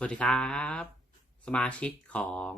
สวัสดีครับ สมาชิกของ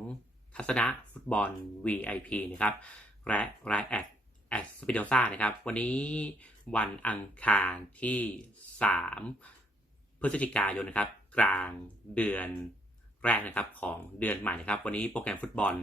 ทัศนะฟุตบอล VIP นะครับ และรายแอดแอดสปิโดซ่านะครับ วันนี้วันอังคารที่ 3 พฤศจิกายนนะครับ กลางเดือนแรกนะครับของเดือนใหม่นะครับ วันนี้โปรแกรมฟุตบอล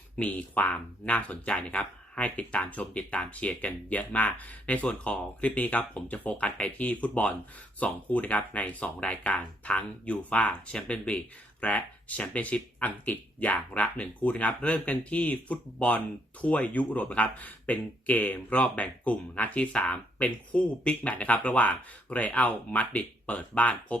มีความน่าสนใจนะครับ ให้ติดตามชมติดตามเชียร์กันเยอะมาก ในส่วนของคลิปนี้ครับผมจะโฟกัสไปที่ฟุตบอล 2 คู่นะครับใน 2 รายการทั้งยูฟาแชมเปี้ยนลีกและแชมเปี้ยนชิพอังกฤษอย่างละ1คู่นะครับ เริ่มกันที่ฟุตบอลถ้วยยุโรปนะครับ เป็นเกมรอบแบ่งกลุ่มนัดที่ 3 เป็นคู่บิ๊กแมตช์นะครับ ระหว่างเรอัลมาดริดเปิดบ้านพบ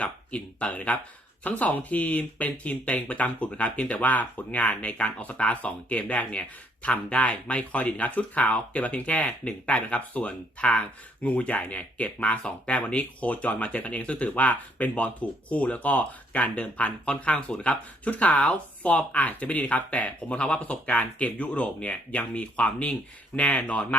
กับอินเตอร์นะครับทั้ง 2 ทีมเป็นทีมเต็งประจำกลุ่มนะครับเพียงแต่ว่าผลงานในการออกสตาร์ท2เกมแรกเนี่ย ทำได้ไม่ค่อยดีนะครับ ชุดขาวเก็บมาเพียงแค่ 1 แต้มนะครับ ส่วนทางงูใหญ่เนี่ยเก็บมา 2 แต้มวันนี้โคจรมาเจอกันเอง ซึ่งถือว่าเป็นบอลถูกคู่แล้วก็การเดิมพันค่อนข้างสูงครับ ชุดขาวฟอร์มอาจจะไม่ดีนะครับ แต่ผมมองว่าประสบการณ์เกมยุโรปเนี่ยยังมีความนิ่งแน่นอนม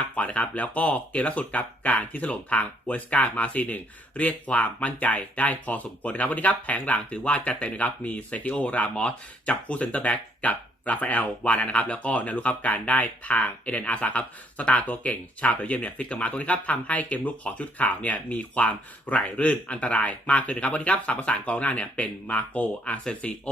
ากกว่านะครับ แล้วก็เกมล่าสุดครับการที่ถล่มทางเวสกามาซีหนึ่งเรียกความมั่นใจได้พอสมควรครับวันนี้ครับแผงหลังถือว่าจัดเต็มนะครับมีเซติโอรามอสจับคู่เซนเตอร์แบ็กกับ ราฟาเอลวานานะครับแล้วก็แนวรุกครับการได้ทางเอเดนอาซาครับสตาร์ตัวเก่งชาวเบลเยียมเนี่ยฟิกกลับมาตัวนี้ครับทำให้เกมลุกของชุดขาวเนี่ยมีความไหลรื่นอันตรายมากขึ้นนะครับวันนี้ครับสามประสานกองหน้าเนี่ยเป็นมาโกอาเซนซิโอ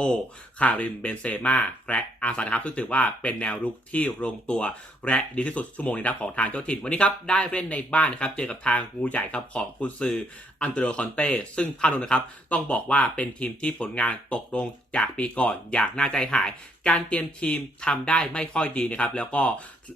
คาริมเบนเซม่าและอาซานะครับซึ่งถือว่าเป็นแนวรุกที่ลงตัวและดีที่สุดชั่วโมงนี้นะครับของทางเจ้าถิ่นวันนี้ครับได้เล่นในบ้านนะครับเจอกับทางงูใหญ่ครับของกุนซืออันเตโรคอนเต้ซึ่งพานุนะครับต้องบอกว่าเป็นทีมที่ผลงานตกลงจากปีก่อนอย่างน่าใจหาย การเตรียมทีมทำได้ไม่ค่อยดีนะครับ แล้วก็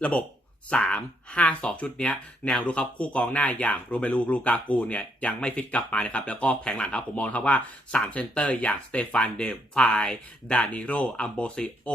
ระบบ 3 5 2 ชุดเนี้ยแนวรุกครับคู่กองหน้าอย่างโรเมลูลูกากูเนี่ยยังไม่ฟิตกลับมานะครับ แล้วก็แผงหลังครับผมมองครับว่า3เซนเตอร์อย่างสเตฟานเดฟายดานิโรอัมโบซิโอ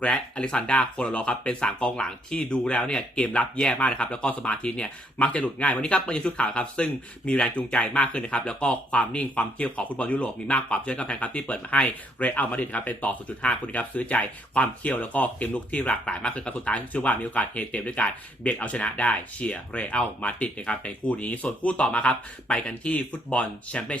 และอเล็กซานดราโคโลโลครับเป็น 3 กองหลังที่ดูแล้วเนี่ยเกมรับแย่มากนะครับแล้วก็สมาธิเนี่ยมักจะหลุดง่ายวันนี้ครับมันชุดขาวครับซึ่งมีแรงจูงใจมากขึ้นนะครับแล้วก็ความนิ่งความเที่ยวของฟุตบอลยุโรปมีมากกว่าเช่นกำแพงครับที่เปิดมาให้เรอัลมาดริดครับเป็นต่อ 0.5 คุณครับซื้อใจความเที่ยวแล้วก็เกมลุกที่หลากหลายมากขึ้นครับสุดท้ายเชื่อว่ามีโอกาสเฮเต็มด้วยการเบียดเอาชนะได้เชียร์เรอัลมาดริดนะครับในคู่นี้ส่วนคู่ต่อมาครับไปกันที่ฟุตบอลแชมเปี้ยน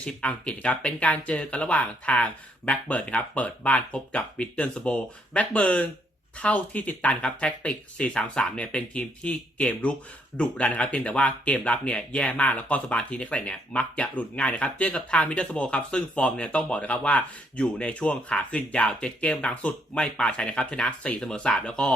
ชิพอังกฤษครับเป็นการเจอกันระหว่างทางแบ็กเบิร์ดนะครับเปิดบ้านพบกับวิตเทิร์นสโบแบ็กเบิร์ด เท่าที่ติดตันครับแท็กติก 433 เนี่ยเป็นทีมที่เกมรุกดุดันนะครับเพียงแต่ว่าเกมรับเนี่ยแย่มากแล้วก็สมาธิในเกรดเนี่ยมักจะหลุดง่ายนะครับเจอกับทางมิดเดิลสโบครับซึ่งฟอร์มเนี่ยต้องบอกนะครับว่าอยู่ในช่วงขาขึ้นยาวเจ็ดเกมหลังสุดไม่ปาชัยนะครับชนะ 4 เสมอ 3 แล้วก็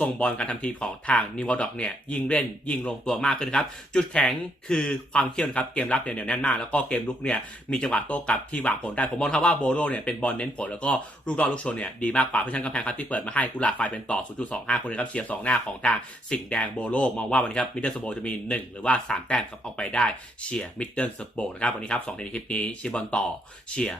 ส่งบอลการทำทีมของทางนิวอร์ดอกเนี่ยยิงเล่นยิงลงตัวมากขึ้นครับจุดแข็งคือความเขี้ยวนะครับเกมรับเนี่ยเหนียวแน่นมากแล้วก็เกมลุกเนี่ยมีจังหวะโต้กลับที่หวังผลได้ผมมองครับว่าโบโลเนี่ยเป็นบอลเน้นผลแล้วก็ลูกรอลูกชนเนี่ยดีมากกว่าเพราะฉะนั้นกำแพงครับที่เปิดมาให้กุหลาบไฟเป็นต่อ 0.25 คนนะครับเชียร์สองหน้าของทางสิงห์แดงโบโลมองว่าวันนี้ครับมิดเดิลสโบจะมี 1 หรือว่า 3 แต้มครับออกไปได้เชียร์มิดเดิลสโบนะครับวันนี้ครับสองทีมในคลิปนี้เชียร์บอลต่อเชียร์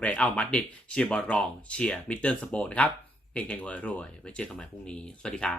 เรอัลมาดริดเชียร์บอลรองเชียร์มิดเดิลสโบนะครับเฮงๆรวยๆไว้เจอกันใหม่พรุ่งนี้ สวัสดีครั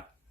บ